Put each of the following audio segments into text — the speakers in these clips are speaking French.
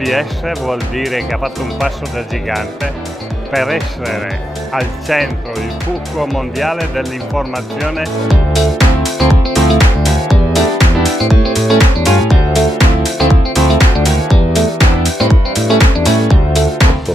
Pugliese vuol dire che ha fatto un passo da gigante per essere al centro, il fulcro mondiale dell'informazione.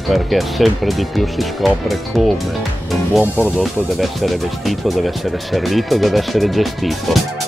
perché sempre di più si scopre come un buon prodotto deve essere vestito, deve essere servito, deve essere gestito.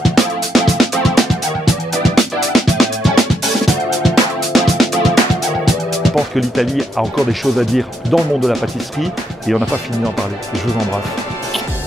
l'Italie a encore des choses à dire dans le monde de la pâtisserie et on n'a pas fini d'en parler. Je vous embrasse.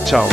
Ciao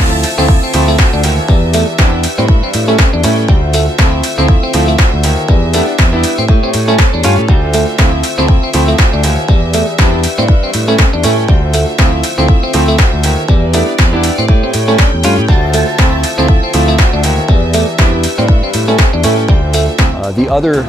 Uh, the other,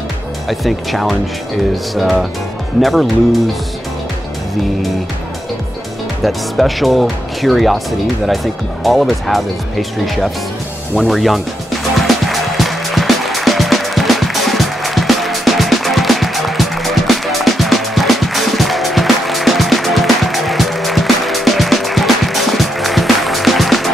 I think, challenge is uh, never lose the that special curiosity that I think all of us have as pastry chefs when we're young.